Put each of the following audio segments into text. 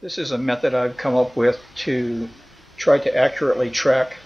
This is a method I've come up with to try to accurately track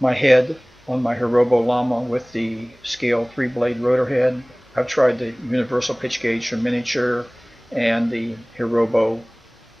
my head on my Hirobo Lama with the scale 3 blade rotor head. I've tried the universal pitch gauge for miniature and the Hirobo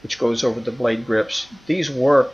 which goes over the blade grips. These work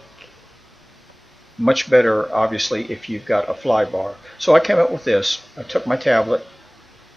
much better obviously if you've got a fly bar. So I came up with this. I took my tablet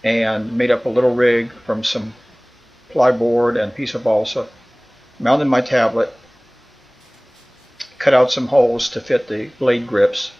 and made up a little rig from some ply board and piece of balsa mounted my tablet, cut out some holes to fit the blade grips,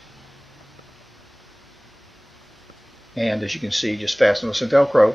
and as you can see just fasten with some velcro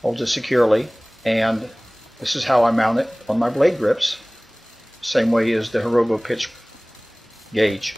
holds it securely and this is how I mount it on my blade grips. Same way as the Hirobo pitch gauge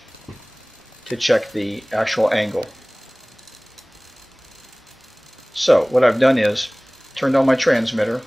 to check the actual angle. So what I've done is turned on my transmitter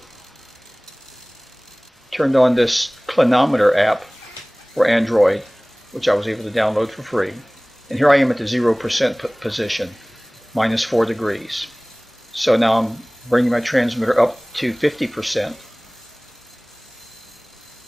turned on this clinometer app for Android, which I was able to download for free. And here I am at the 0% position, minus 4 degrees. So now I'm bringing my transmitter up to 50%.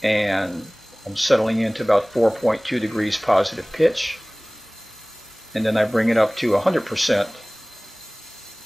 And I'm settling into about 4.2 degrees positive pitch. And then I bring it up to 100%.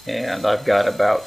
And I've got about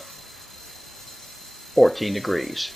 14 degrees.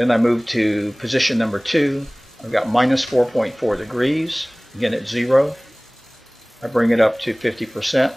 Then I move to position number two. I've got minus 4.4 degrees, again at zero. I bring it up to 50%.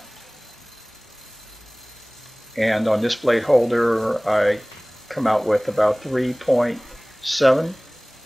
And on this blade holder, I come out with about 3.7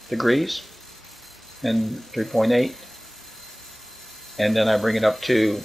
degrees and 3.8. And then I bring it up to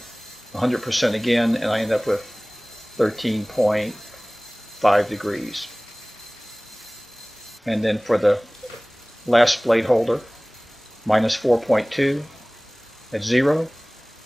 100% again, and I end up with 13.5 degrees. And then for the last blade holder, minus 4.2 at zero,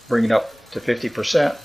bring it up to 50%,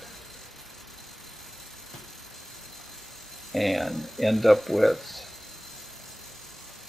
and end up with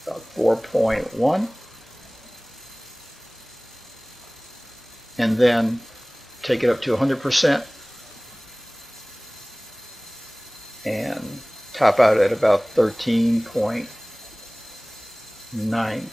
about 4.1. And then take it up to 100% and top out at about 13. 9.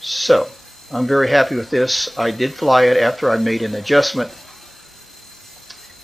So, I'm very happy with this. I did fly it after I made an adjustment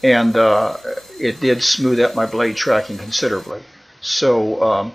and uh, it did smooth out my blade tracking considerably. So um,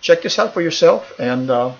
check this out for yourself and uh,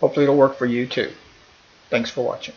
hopefully it'll work for you too. Thanks for watching.